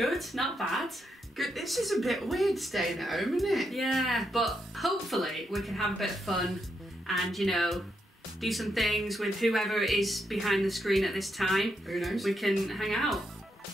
Good, not bad. Good. This is a bit weird staying at home, isn't it? Yeah, but hopefully we can have a bit of fun and, you know, do some things with whoever is behind the screen at this time. Who knows? We can hang out.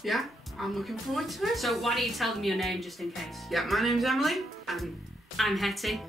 Yeah, I'm looking forward to it. So why don't you tell them your name just in case? Yeah, my name's Emily, and I'm Hettie.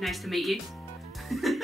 Nice to meet you.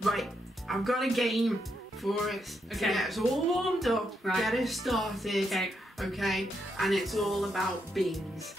right, I've got a game for us. Okay. Get us all warmed up. Right. Get us started. Okay, Okay, and it's all about beans.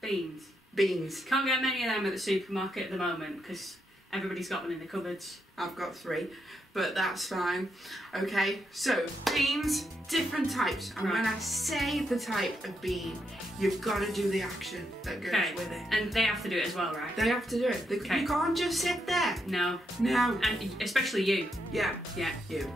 beans. Beans. Can't get many of them at the supermarket at the moment because everybody's got them in the cupboards. I've got three, but that's fine. Okay, so beans, different types, and when I say the type of bean, you've got to do the action that goes Okay. with it. And they have to do it as well, right? They have to do it. They, Okay. You can't just sit there. No. No. And especially you. Yeah, Yeah. you.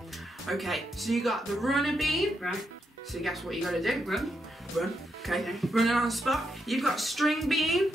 Okay, so you got the runner bean. Right? So guess what you got to do? Run. Run. Okay. Okay. Running on the spot. You've got string bean.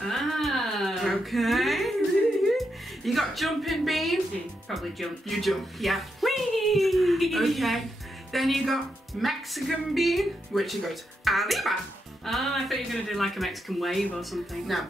Ah. Okay. you got jumping bean. You probably jump. You jump. Yeah. Whee! Okay. Then you got Mexican bean, which it goes arriba. Oh, I thought you were going to do like a Mexican wave or something. No.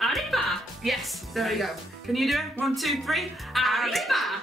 Arriba! Yes. There we go. Can you do it? One, two, three. Arriba.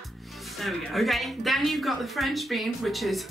There we go. Okay. Then you've got the French bean, which is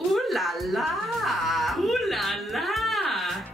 ooh la la. Ooh la la!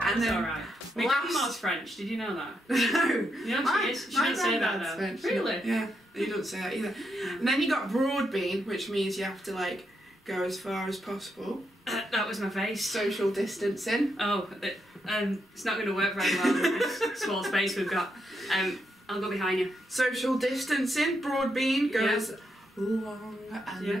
And That's then alright. My last- grandma's French, did you know that? no. You know My- she is? She didn't say that though. French. Really? Yeah, he doesn't say that either. And then you got broad bean, which means you have to like go as far as possible. Uh, that was my face. Social distancing. Oh, it, um, it's not going to work very well with this small space we've got. Um, I'll go behind you. Social distancing. Broad bean goes long and Yeah.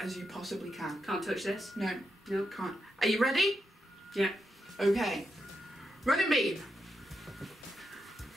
as you possibly can. Can't touch this. No, No. can't. Are you ready? Yeah. Okay. Running bean.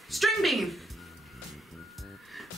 String bean.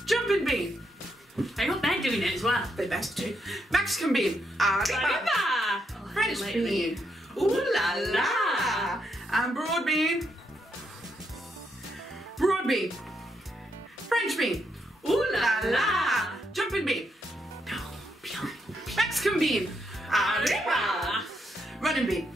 Jumping bean. I hope they're doing it as well. They best do. Mexican bean. Arriba. Oh, French bean. Ooh la la. And broad bean. Broad bean. French bean. Ooh la la. Jumping bean. Mexican bean. Arriba. Running bean.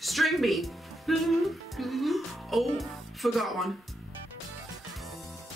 String bean. Mm-hmm. Mm-hmm. Oh, forgot one.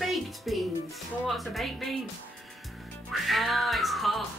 Baked beans. Oh, what's a baked bean? Oh, it's hot.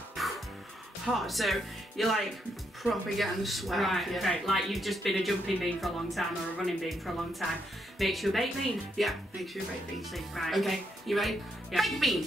Hot, so you're like proper getting the sweat. Right, you. okay. Like you've just been a jumping bean for a long time or a running bean for a long time. Makes you a baked bean. Yeah, make sure baked beans. See, right. Okay, you ready? Yeah. Baked bean.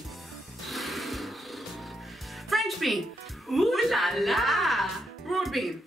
French bean. Ooh la la. Broad bean.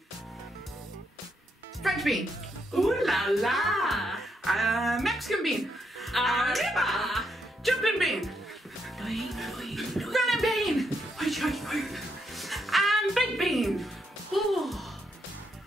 French bean. Ooh la la. Uh, Mexican bean. Uh, uh, Arriba. Jumping bean. Running bean. And baked bean. Oh,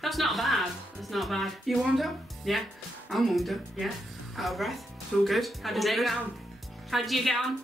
that's not bad. That's not bad. You warmed up? Yeah, I'm warmed up. yeah. Out of breath. It's all good. How all did they good. get on? How did you get on?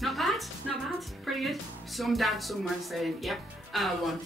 Not bad. Not bad. Pretty good. Some dad somewhere saying, yep, I oh. won.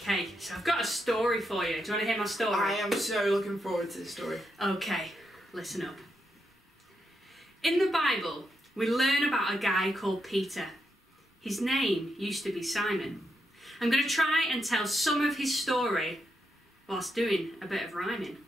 Okay, so I've got a story for you. Do you want to hear my story? I am so looking forward to the story. Okay, listen up. In the Bible, we learn about a guy called Peter. His name used to be Simon. I'm going to try and tell some of his story whilst doing a bit of rhyming.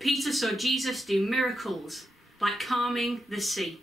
Peter saw Jesus do miracles like calming the sea,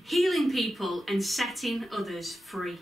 healing people, and setting others free.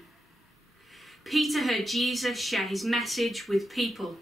Peter heard Jesus share his message with people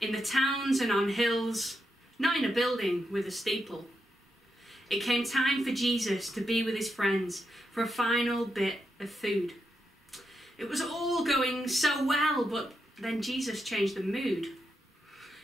in the towns and on hills, not in a building with a steeple. It came time for Jesus to be with his friends for a final bit of food. It was all going so well, but then Jesus changed the mood.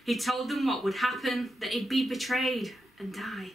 He told them what would happen, that he'd be betrayed and die.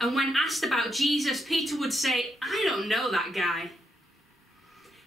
And when asked about Jesus, Peter would say, I don't know that guy.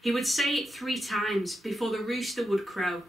He would say it three times before the rooster would crow.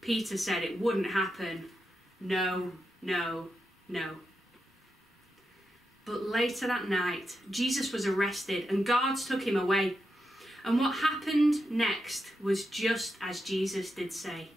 Peter said it wouldn't happen. No, no, no. But later that night, Jesus was arrested and guards took him away. And what happened next was just as Jesus did say.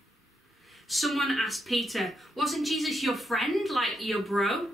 Someone asked Peter, Wasn't Jesus your friend, like your bro?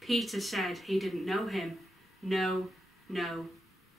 Peter said he didn't know him. No, no,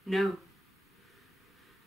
no.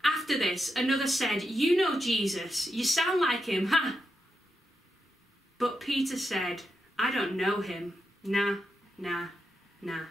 After this, another said, You know Jesus. You sound like him, ha! But Peter said, I don't know him. Nah, nah, nah.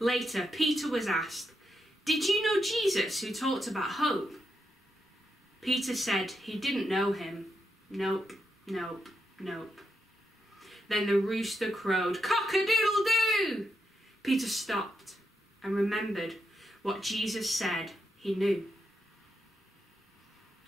Later, Peter was asked, Did you know Jesus who talked about hope? Peter said he didn't know him. Nope, nope, nope. Then the rooster crowed, Cock a doodle doo! Peter stopped and remembered what Jesus said he knew.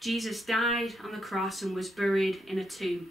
Jesus died on the cross and was buried in a tomb.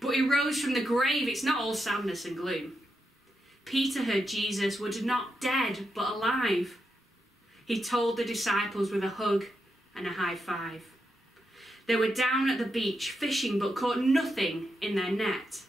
But he rose from the grave. It's not all sadness and gloom. Peter heard Jesus was not dead, but alive. He told the disciples with a hug and a high five. They were down at the beach fishing but caught nothing in their net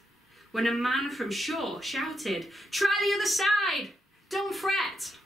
when a man from shore shouted, Try the other side! Don't fret!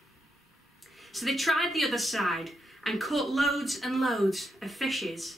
So they tried the other side and caught loads and loads of fishes.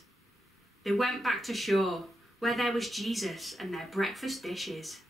They went back to shore where there was Jesus and their breakfast dishes.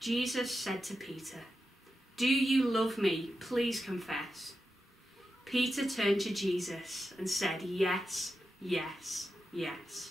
Jesus said to Peter, Do you love me? Please confess. Peter turned to Jesus and said, Yes, yes, yes.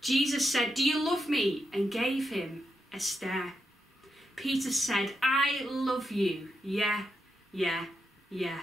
Jesus said, Do you love me? and gave him a stare. Peter said, I love you. Yeah, yeah, yeah.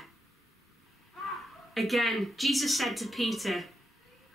Again, Jesus said to Peter,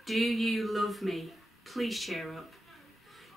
Do you love me? Please cheer up.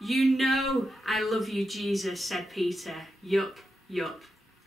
You know I love you, Jesus, said Peter. Yup, yup,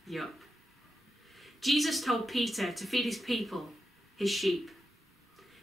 yup. Jesus told Peter to feed his people, his sheep.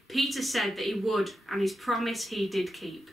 Peter said that he would, and his promise he did keep.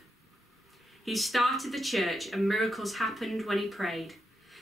He started the church, and miracles happened when he prayed.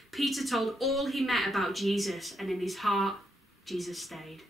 Peter told all he met about Jesus, and in his heart, Jesus stayed.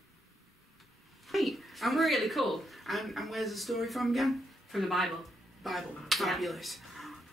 Hey, I'm really cool. And, and where's the story from again? From the Bible. Bible. Fabulous.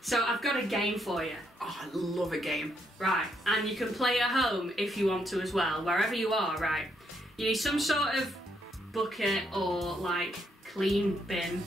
So I've got a game for you. Oh, I love a game. Right, and you can play at home if you want to as well, wherever you are, right? You need some sort of bucket or like clean bin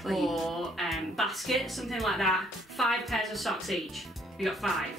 Clean. or um, basket, something like that. Five pairs of socks each. You got five.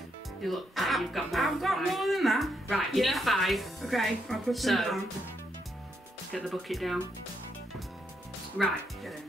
You look like I- you've got more. I've got Right. more than that. Right, you Yeah. need five. Okay, I'll put some So- down. Get the bucket down. Right. Get in.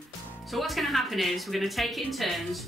So what's going to happen is we're going to take it in turns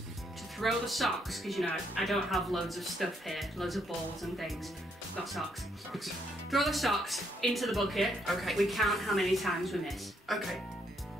throw the socks because you know I don't have loads of stuff here, loads of balls and things. I've got socks. Socks. Throw the socks into the bucket. Okay. We count how many times we miss. Okay.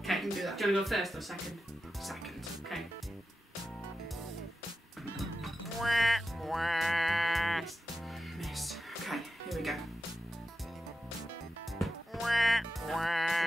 Okay. I can do that. Do you want to go first or second? Second. Okay. Missed. Missed. Okay, here we go. Yeah.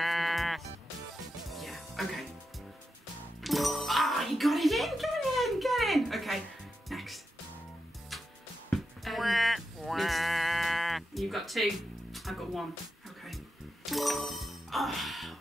I've got one. Okay. Ah.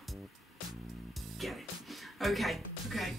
Get it. Okay. Okay.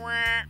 Not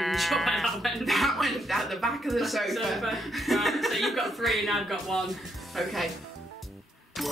even sure where that went. That went out the back of the sofa. Sofa. Right, so you've got three and I've got one. Okay.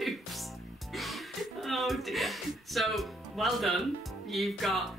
Oops. Oh dear. So well done. You've got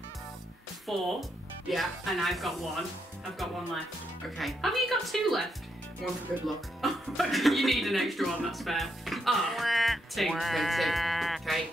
four Yeah. and I've got one. I've got one left. Okay. Have you got two left? One for good luck. you need an extra one, that's fair. Oh, two. Okay, two. Okay.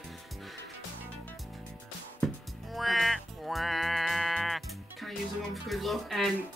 Can I use the one for good luck? Um,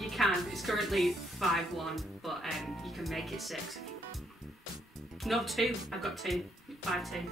you can. It's currently 5-1, but um, you can make it 6 if you want. No, 2. I've got 2. 5-2.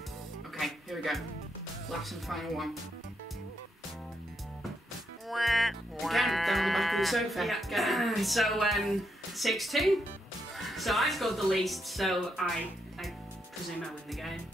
Okay, here we go. Last and final one. Again, down the back of the sofa. Yeah. Get so, um, 6-2. So I scored the least, so I, I presume I win the game.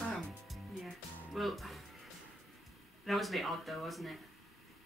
Oh, Yeah. Well, that was a bit odd though, wasn't it?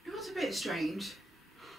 it was a bit strange.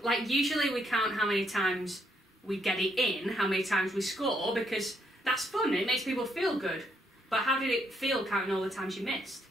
Like usually we count how many times we get it in, how many times we score, because that's fun. It makes people feel good. But how did it feel counting all the times you missed?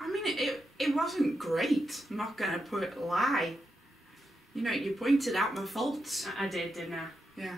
I mean, it, it, wasn't great. I'm not going to put lie. You know, you pointed out my faults. I, I did, didn't I? Yeah.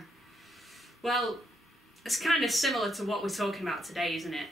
Well, it's kind of similar to what we're talking about today, isn't it?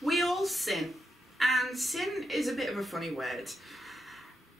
We all sin. And sin is a bit of a funny word.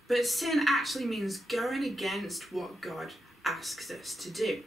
But sin actually means going against what God asks us to do.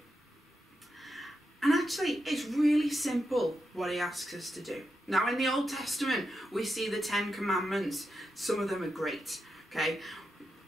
And actually, it's really simple what he asks us to do. Now, in the Old Testament, we see the Ten Commandments. Some of them are great, okay?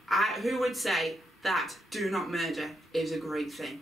I, who would say that do not murder is a great thing?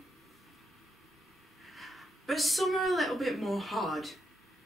But some are a little bit more hard.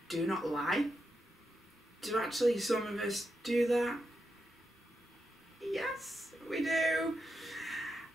Do not lie. Do actually some of us do that? Yes, we do.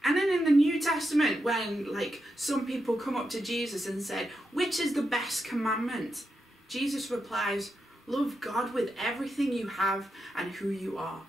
And then in the New Testament, when like some people come up to Jesus and said, "Which is the best commandment?" Jesus replies, "Love God with everything you have and who you are,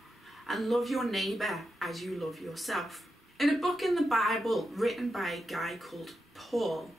and love your neighbor as you love yourself." In a book in the Bible written by a guy called Paul,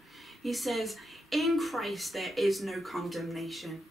he says, "In Christ there is no condemnation."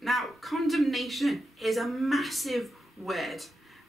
Now, condemnation is a massive word,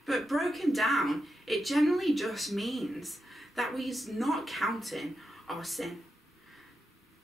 but broken down, it generally just means that we's not counting our sin.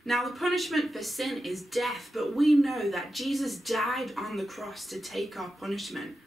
Now, the punishment for sin is death, but we know that Jesus died on the cross to take our punishment.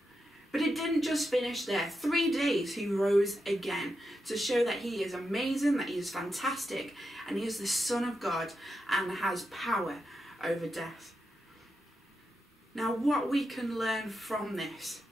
But it didn't just finish there. Three days he rose again to show that he is amazing, that he is fantastic, and he is the Son of God and has power over death. Now, what we can learn from this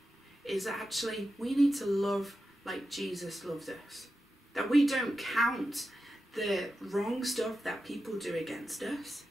is that actually we need to love like Jesus loved us that we don't count the wrong stuff that people do against us,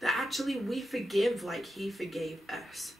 that actually we forgive like He forgave us,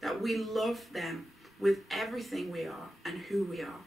that we love them with everything we are and who we are.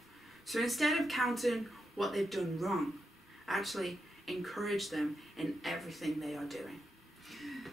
So instead of counting what they've done wrong, actually encourage them in everything they are doing.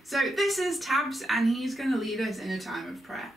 So this is Tabz, and he's going to lead us in a time of prayer.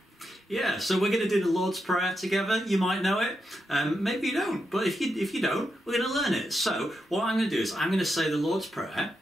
Yeah, so we're going to do the Lord's Prayer together. You might know it, um, maybe you don't. But if you if you don't, we're going to learn it. So what I'm going to do is I'm going to say the Lord's Prayer,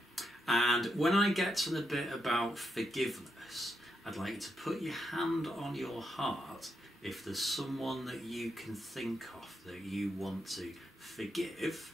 and when I get to the bit about forgiveness, I'd like you to put your hand on your heart if there's someone that you can think of that you want to forgive,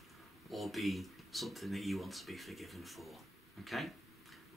or be something that you want to be forgiven for. Okay,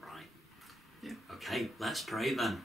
right. Yeah. Okay, let's pray then.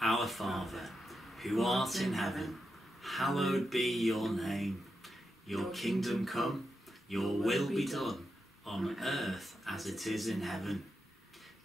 Our Father who art in heaven, hallowed be your name. Your kingdom come, your will be done, on earth as it is in heaven.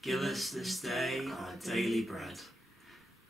Give us this day our daily bread,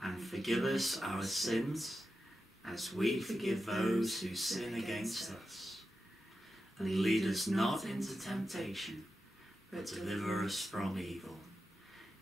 and forgive us our sins, as we forgive those who sin against us. And lead us not into temptation, but deliver us from evil.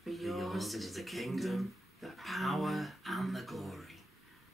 For yours is the kingdom, the power, and the glory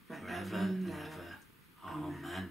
forever and ever. Amen.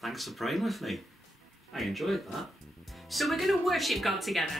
Thanks for praying with me. I enjoyed that. So we're going to worship God together.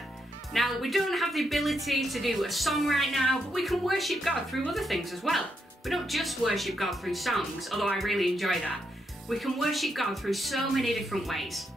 Now, we don't have the ability to do a song right now, but we can worship God through other things as well. We don't just worship God through songs, although I really enjoy that. We can worship God through so many different ways.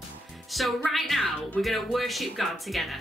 So, right now, we're going to worship God together.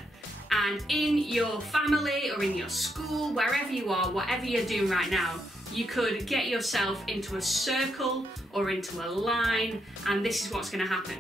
And in your family or in your school, wherever you are, whatever you're doing right now, you could get yourself into a circle or into a line, and this is what's going to happen.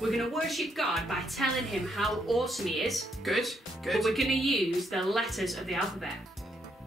We're going to worship God by telling Him how awesome He is, Good, good. but we're going to use the letters of the alphabet.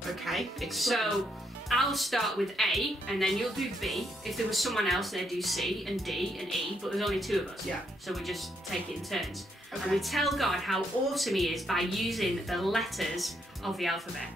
Okay, explain. So I'll start with A, and then you'll do B. If there was someone else, they'd do C and D and E, but there's only two of us. Yeah. So we just take it in turns. And we tell God how awesome He is by using the letters of the alphabet.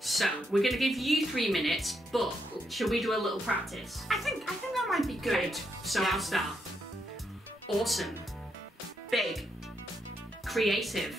So we're going to give you three minutes, but should we do a little practice? I think I think that might be Okay, good. so Yeah. I'll start. Awesome, Big, creative,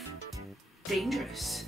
dangerous.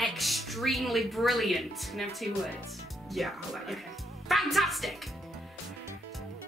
extremely brilliant. Can I have two words? Yeah, I'll let you. Okay. Fantastic.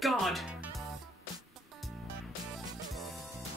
God.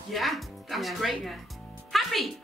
Yeah, that's Yeah, great. Yeah. Happy.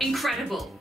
Incredible.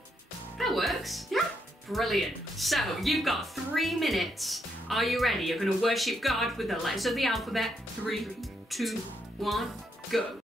That works. Yeah. Brilliant. So you've got three minutes. Are you ready? You're going to worship God with the letters of the alphabet. Three, two, one, go.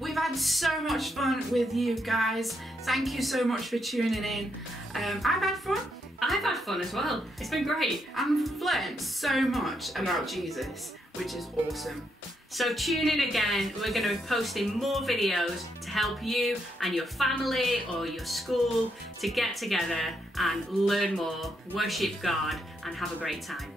We've had so much fun with you guys. Thank you so much for tuning in. Um, I've had fun I've had fun as well. It's been great. I've learned so much about Jesus, which is awesome. So tune in again. We're going to be posting more videos to help you and your family or your school to get together and learn more, worship God, and have a great time.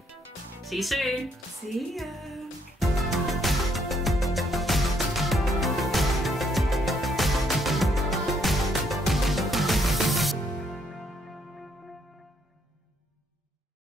See you soon. See ya.